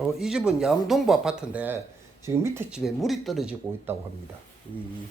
어, 이 집은 양동부 아파트인데 지금 밑에 집에 물이 떨어지고 있다고 합니다. 이,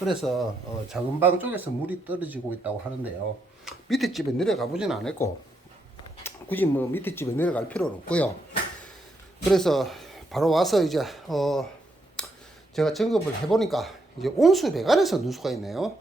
그래서 어, 작은 방 쪽에서 물이 떨어지고 있다고 하는데요. 밑에 집에 내려가 보진 않았고 굳이 뭐 밑에 집에 내려갈 필요는 없고요. 그래서 바로 와서 이제 어 제가 점검을 해보니까 이제 온수 배관에서 누수가 있네요.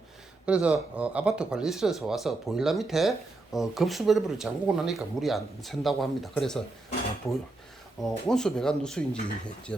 그래서 어, 아파트 관리실에서 와서 보일러 밑에 어, 급수 밸브를 잠그고 나니까 물이 안 샌다고 합니다. 그래서 어, 보, 어, 온수 배관 누수인지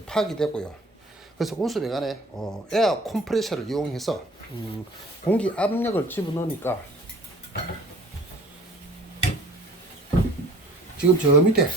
파악이 됐고요. 그래서 온수 배관에 어, 에어 컴프레서를 이용해서 음, 공기 압력을 집어넣으니까 지금 저 밑에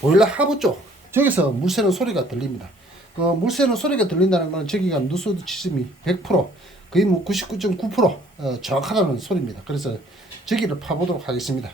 보일러 하부 쪽 저기서 물 새는 소리가 들립니다. 그물 새는 소리가 들린다는 건 저기가 누수 지점이 100% 거의 뭐 99.9% 어, 정확하다는 소리입니다. 그래서 저기를 파보도록 하겠습니다.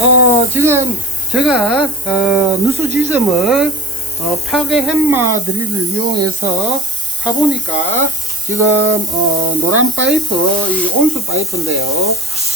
어 지금 제가 어, 누수 지점을 어, 파괴 햄마 드릴을 이용해서 파보니까 지금 어, 노란 파이프 이 온수 파이프인데요.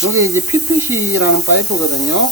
이게 이제 PPC라는 파이프거든요.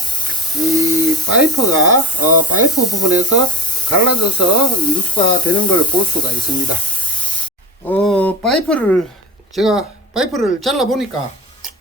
이 파이프가 어, 파이프 부분에서 갈라져서 누수가 되는 걸 볼 수가 있습니다. 어 파이프를 제가 파이프를 잘라 보니까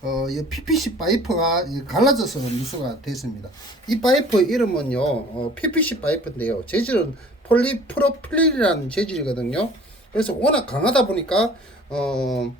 어, 이 PPC 파이프가 이 갈라져서 누수가 됐습니다. 이 파이프 이름은요, 어, PPC 파이프인데요. 재질은 폴리프로필린이라는 재질이거든요. 그래서 워낙 강하다 보니까, 어,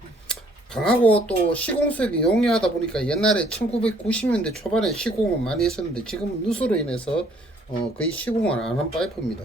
강하고 또 시공성이 용이하다 보니까 옛날에 1990년대 초반에 시공을 많이 했었는데 지금 누수로 인해서 어, 거의 시공을 안 한 파이프입니다.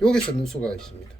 여기서 누수가 있습니다.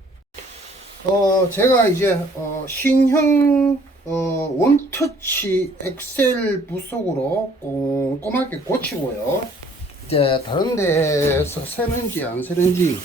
어, 제가 이제, 어, 신형, 어, 원터치 엑셀 부속으로 꼼꼼하게 고치고요. 이제 다른 데서 새는지 안 새는지,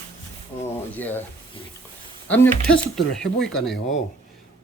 어, 이제 압력 테스트를 해보니까네요.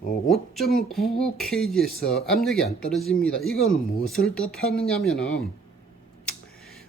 어, 5.99kg에서 압력이 안 떨어집니다. 이거는 무엇을 뜻하느냐면은,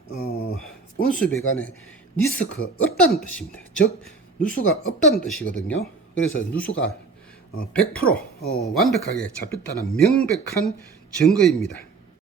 어, 온수 배관에 니스크 없다는 뜻입니다. 즉 누수가 없다는 뜻이거든요. 그래서 누수가 어, 100% 어, 완벽하게 잡혔다는 명백한 증거입니다.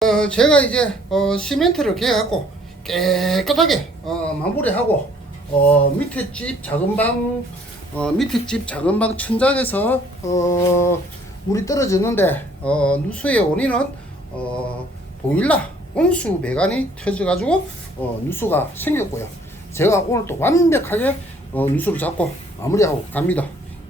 어, 제가 이제 어, 시멘트를 개갖고 깨끗하게 어, 마무리하고 어, 밑에 집 작은 방 어, 밑에 집 작은 방 천장에서 어, 물이 떨어졌는데 어, 누수의 원인은 어, 보일러 온수 배관이 터져가지고 어, 누수가 생겼고요. 제가 오늘 또 완벽하게 어, 누수를 잡고 마무리하고 갑니다.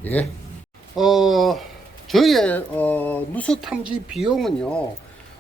예. 어, 저희의 어, 누수 탐지 비용은요.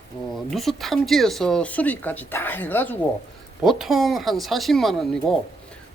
어, 누수 탐지에서 수리까지 다 해가지고 보통 한 40만 원이고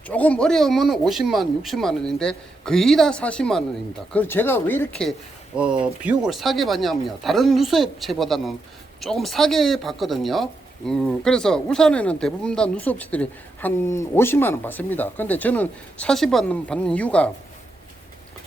조금 어려우면 50만, 60만 원인데 거의 다 40만 원입니다. 그 제가 왜 이렇게 어, 비용을 싸게 받냐면요. 다른 누수업체보다는 조금 싸게 받거든요. 음, 그래서 울산에는 대부분 다 누수업체들이 한 50만 원 받습니다. 근데 저는 40만 원 받는 이유가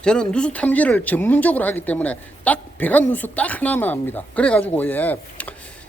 저는 누수 탐지를 전문적으로 하기 때문에 딱 배관 누수 딱 하나만 합니다. 그래가지고 예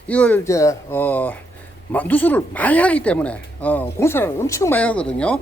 이걸 이제 어 마- 누수를 많이 하기 때문에 어 공사를 엄청 많이 하거든요.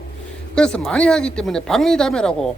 그래서 많이 하기 때문에 박리담회라고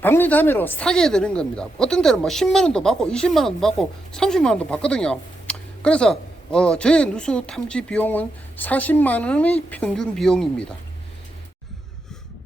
박리담회로 사게 되는 겁니다. 어떤 데는 뭐 10만 원도 받고 20만 원도 받고 30만 원도 받거든요. 그래서 어 저의 누수 탐지 비용은 40만 원의 평균 비용입니다.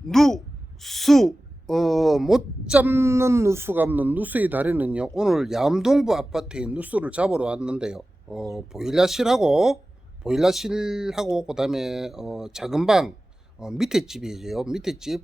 누수 어, 못 잡는 누수가 없는 누수의 다리는요 오늘 ям동부 아파트에 누수를 잡으러 왔는데요. 어, 보일러실하고 보일러실하고 그 다음에 어, 작은 방 어, 밑에 집이죠 밑에 집.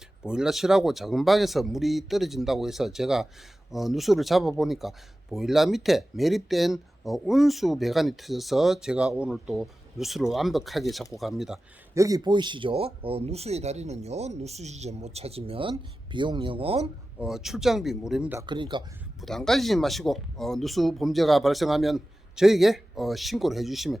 보일러실하고 작은 방에서 물이 떨어진다고 해서 제가 어, 누수를 잡아보니까 보일러 밑에 매립된 어, 온수 배관이 터져서 제가 오늘 또 누수를 완벽하게 잡고 갑니다. 여기 보이시죠? 어, 누수의 다리는요. 누수 지점 못 찾으면 비용 영원 어, 출장비 무료입니다. 그러니까 부담 가지지 마시고 어, 누수 범죄가 발생하면 저에게 어, 신고를 해주시면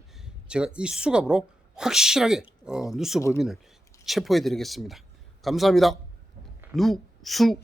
제가 이 수갑으로 확실하게 어, 누수 범인을 체포해 드리겠습니다. 감사합니다. 누수